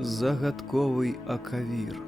Загадковий Акавір.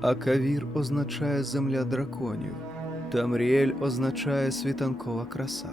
Акавір означає земля драконів. Тамріель означає світанкова краса.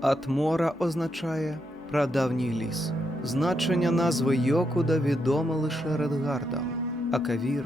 Атмора означає прадавній ліс. Значення назви Йокуда відомо лише Редгардам. Акавір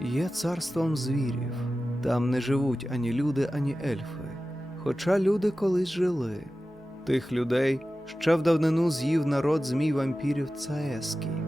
є царством звірів. Там не живуть ані люди, ані ельфи. Хоча люди колись жили. Тих людей ще в давнину з'їв народ змій вампірів Цаеський.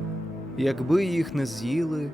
Якби їх не з'їли,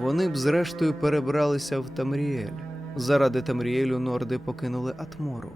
вони б зрештою перебралися в Тамріель. Заради Тамріелю норди покинули Атмору.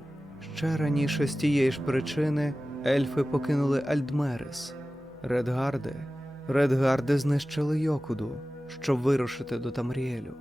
Ще раніше з тієї ж причини ельфи покинули Альдмерис. Редгарди. Редгарди знищили Йокуду, щоб вирушити до Тамріелю.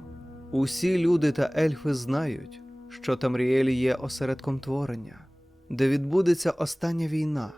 Усі люди та ельфи знають, що Тамріель є осередком творення, де відбудеться остання війна,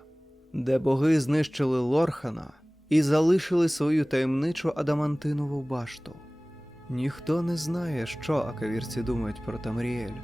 де боги знищили Лорхана і залишили свою таємничу адамантинову башту. Ніхто не знає, що акавірці думають про Тамріель,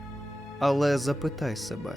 але запитай себе,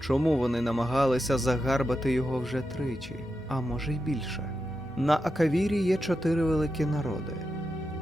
чому вони намагалися загарбати його вже тричі, а може й більше. На Акавірі є чотири великі народи: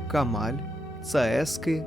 Камаль, Цаески,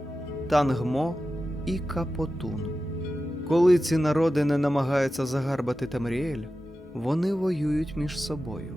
Тангмо і Капотун. Коли ці народи не намагаються загарбати Тамріель, вони воюють між собою.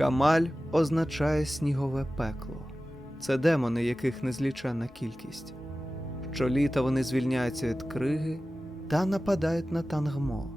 Камаль означає снігове пекло. Це демони, яких незліченна кількість. Щоліта вони звільняються від криги та нападають на Тангмо.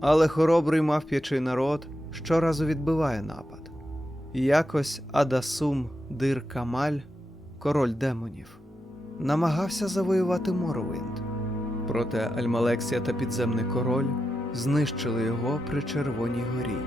Але хоробрий мавп'ячий народ щоразу відбиває напад. Якось Адасум Дир Камаль, король демонів, намагався завоювати Моровинд. Проте Альмалексія та підземний король знищили його при Червоній горі.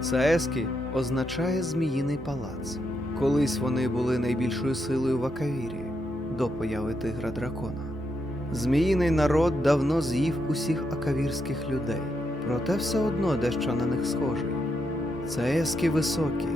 Цаескі означає Зміїний палац. Колись вони були найбільшою силою в Акавірі до появи тигра дракона. Зміїний народ давно з'їв усіх акавірських людей, проте все одно дещо на них схожий. Цаескі високі,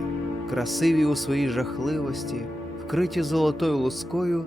красиві у своїй жахливості, вкриті золотою лускою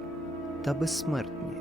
та безсмертні.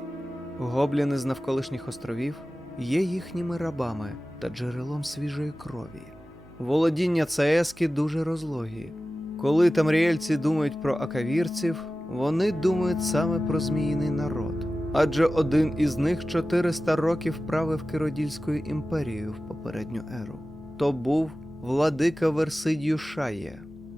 Гобліни з навколишніх островів є їхніми рабами та джерелом свіжої крові. Володіння Цаески дуже розлогі. Коли тамріельці думають про акавірців, вони думають саме про зміїний народ. Адже один із них 400 років правив Киродільською імперією в попередню еру. То був владика Версидію Шає,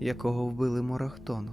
якого вбили Морахтонг.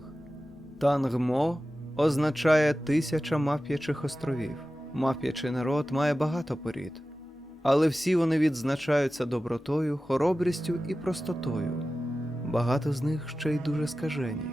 Тангмо означає тисяча мавп'ячих островів. Мавп'ячий народ має багато порід, але всі вони відзначаються добротою, хоробрістю і простотою. Багато з них ще й дуже скажені.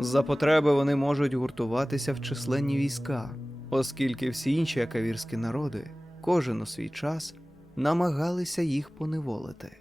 За потреби вони можуть гуртуватися в численні війська, оскільки всі інші акавірські народи, кожен у свій час, намагалися їх поневолити.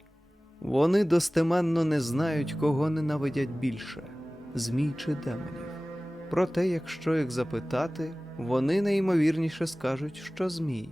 Вони достеменно не знають, кого ненавидять більше змій чи демонів. Проте, якщо їх запитати, вони найімовірніше скажуть, що змій.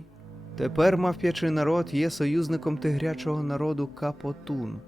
Тепер мавп'ячий народ є союзником тигрячого народу Капотун,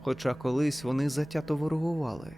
хоча колись вони затято ворогували.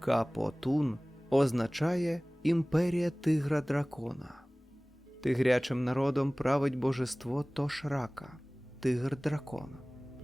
Капотун означає імперія тигра дракона. Тигрячим народом править божество Тошрака, тигр дракон.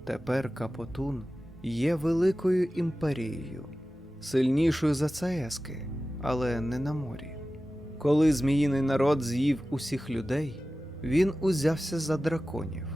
Тепер Капотун є великою імперією, сильнішою за Цаески, але не на морі. Коли зміїний народ з'їв усіх людей, він узявся за драконів.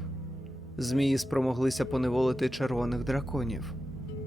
Змії спромоглися поневолити червоних драконів.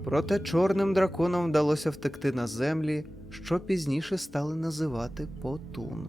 Проте чорним драконам вдалося втекти на землі, що пізніше стали називати Потун.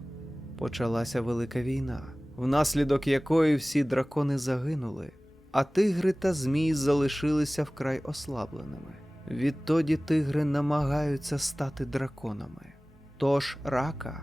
Почалася велика війна, внаслідок якої всі дракони загинули, а тигри та змії залишилися вкрай ослабленими. Відтоді тигри намагаються стати драконами. Тож рака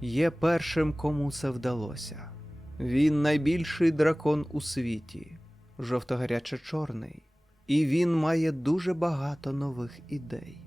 є першим, кому це вдалося. Він найбільший дракон у світі, жовтогаряче чорний, і він має дуже багато нових ідей.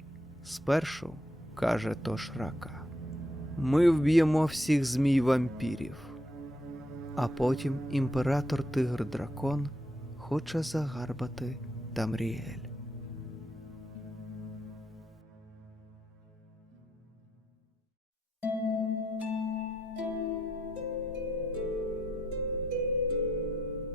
Спершу, каже Тош рака, ми вб'ємо всіх змій вампірів, а потім імператор Тигр Дракон хоче загарбати Тамріель.